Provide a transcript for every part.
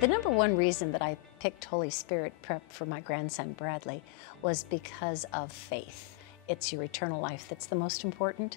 The number one reason that I picked Holy Spirit Prep for my grandson Bradley was because of faith. It's your eternal life that's the most important,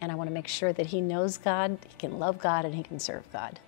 and I want to make sure that he knows God, he can love God, and he can serve God.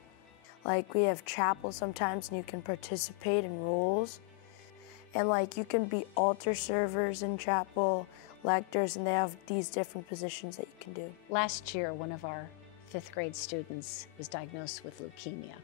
Like we have chapel sometimes and you can participate in roles. And like you can be altar servers in chapel, lectors, and they have these different positions that you can do. Last year, one of our fifth grade students was diagnosed with leukemia.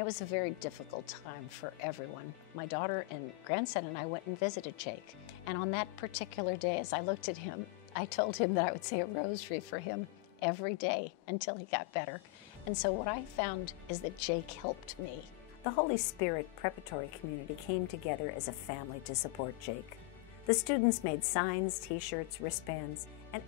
It was a very difficult time for everyone. My daughter and grandson and I went and visited Jake. And on that particular day, as I looked at him, I told him that I would say a rosary for him every day until he got better. And so what I found is that Jake helped me. The Holy Spirit Preparatory community came together as a family to support Jake. The students made signs, t-shirts, wristbands, and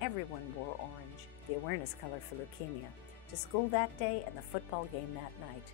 everyone wore orange, the awareness color for leukemia, to school that day and the football game that night.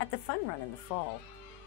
At the fun run in the fall,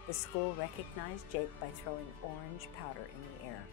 the school recognized Jake by throwing orange powder in the air.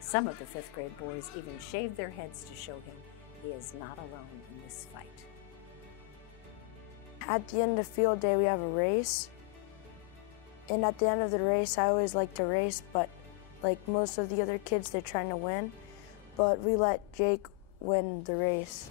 Some of the fifth grade boys even shaved their heads to show him he is not alone in this fight. At the end of field day, we have a race. And at the end of the race, I always like to race, but like most of the other kids, they're trying to win. But we let Jake win the race.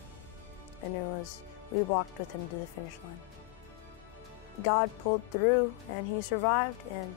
And it was, we walked with him to the finish line. God pulled through and he survived and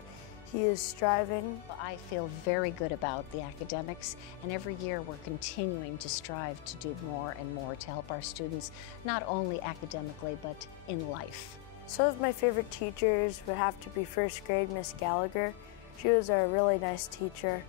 he is striving. I feel very good about the academics, and every year we're continuing to strive to do more and more to help our students, not only academically, but in life. Some of my favorite teachers would have to be first grade Miss Gallagher. She was a really nice teacher.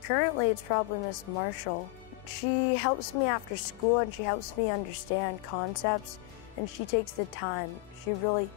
Currently, it's probably Miss Marshall. She helps me after school and she helps me understand concepts, and she takes the time. She really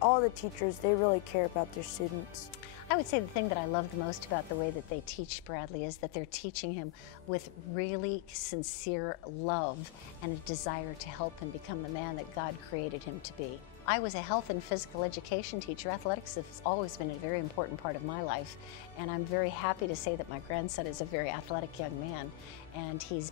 all the teachers, they really care about their students. I would say the thing that I love the most about the way that they teach Bradley is that they're teaching him with really sincere love and a desire to help him become the man that God created him to be. I was a health and physical education teacher. Athletics has always been a very important part of my life, and I'm very happy to say that my grandson is a very athletic young man, and he's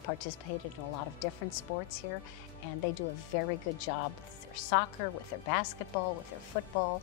participated in a lot of different sports here, and they do a very good job their soccer, with their basketball, with their football.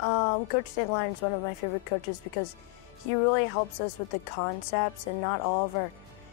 Um, Coach Line is one of my favorite coaches because he really helps us with the concepts and not all of our,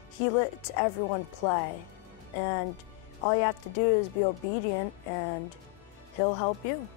he lets everyone play, and all you have to do is be obedient and he'll help you.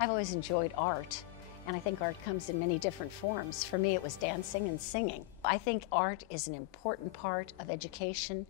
I've always enjoyed art, and I think art comes in many different forms. For me, it was dancing and singing. I think art is an important part of education.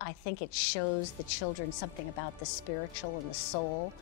I think it shows the children something about the spiritual and the soul,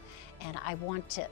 and I want to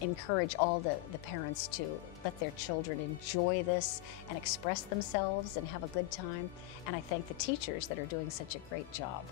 encourage all the, the parents to let their children enjoy this and express themselves and have a good time. And I thank the teachers that are doing such a great job.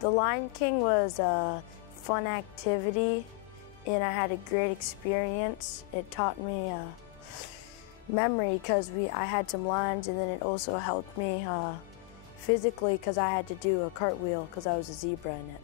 The Lion King was a fun activity and I had a great experience. It taught me uh, memory because we I had some lines, and then it also helped me uh, physically because I had to do a cartwheel because I was a zebra in it.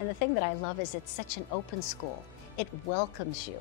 And the thing that I love is it's such an open school. It welcomes you.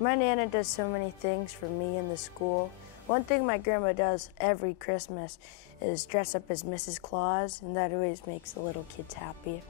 My Nana does so many things for me in the school. One thing my grandma does every Christmas is dress up as Mrs. Claus, and that always makes the little kids happy.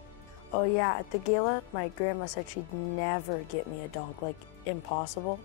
Oh yeah, at the gala, my grandma said she'd never get me a dog, like impossible.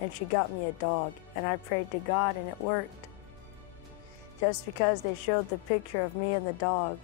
And she got me a dog, and I prayed to God and it worked. Just because they showed the picture of me and the dog,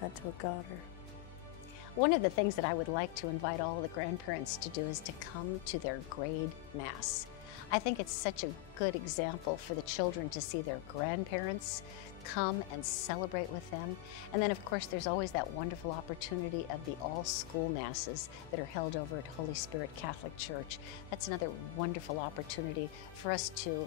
that's what got her. One of the things that I would like to invite all the grandparents to do is to come to their grade mass. I think it's such a good example for the children to see their grandparents come and celebrate with them. And then, of course, there's always that wonderful opportunity of the all school masses that are held over at Holy Spirit Catholic Church. That's another wonderful opportunity for us to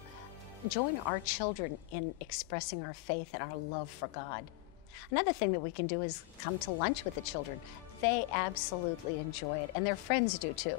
join our children in expressing our faith and our love for God. Another thing that we can do is come to lunch with the children. They absolutely enjoy it, and their friends do too.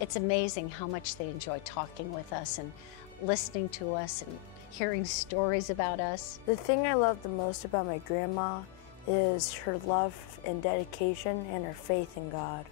It's amazing how much they enjoy talking with us and listening to us and hearing stories about us. The thing I love the most about my grandma is her love and dedication and her faith in God.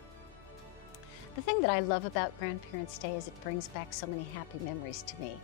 The thing that I love about Grandparents' Day is it brings back so many happy memories to me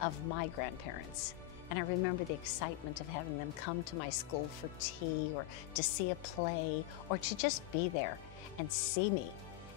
of my grandparents. And I remember the excitement of having them come to my school for tea or to see a play or to just be there and see me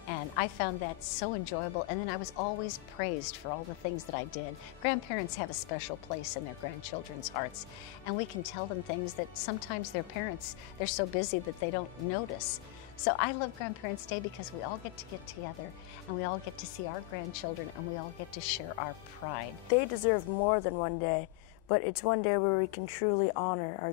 And I found that so enjoyable. And then I was always praised for all the things that I did. Grandparents have a special place in their grandchildren's hearts. And we can tell them things that sometimes their parents, they're so busy that they don't notice. So I love Grandparents' Day because we all get to get together and we all get to see our grandchildren and we all get to share our pride. They deserve more than one day, but it's one day where we can truly honor our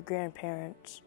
grandparents.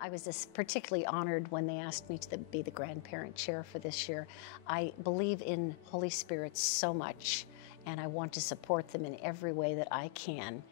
I was particularly honored when they asked me to be the grandparent chair for this year. I believe in Holy Spirit so much, and I want to support them in every way that I can.